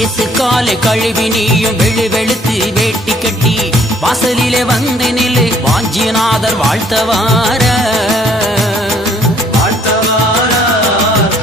வீட்டு காலை கழுவி நீயும் வெளு வெளுத்து வேட்டி கட்டி. வாசலிலே வந்து நில்லு வாஞ்சிநாதர் வாழ்த்தவார.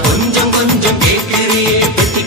கொஞ்சம் கொஞ்சம் கேட்கிறியே பெட்டி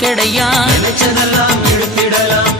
கடையா நினைச்சதெல்லாம் எடுத்திடலாம்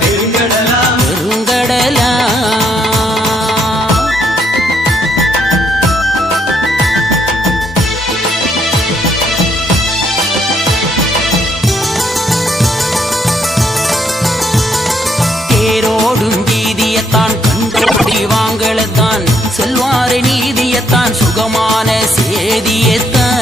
வாங்கலத்தான் செல்வாரை நீதியத்தான் சுகமான சேதியத்தான்.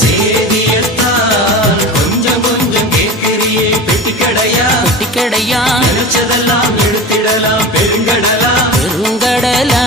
சேதியத்தான் கொஞ்சம் கொஞ்சம் கேட்கிறியே பெட்டி கடையா பெட்டிக்கடையா நினைச்சதெல்லாம் எடுத்திடலாம் பெருங்கடலா பெருங்கடலா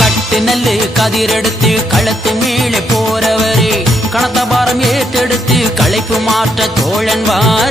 கட்டு நெல்லு கதிரெடுத்து களத்து மேலே போறவரே கணத்தபாரம் ஏற்றெடுத்து களைப்பு மாற்ற தோழன் வார்.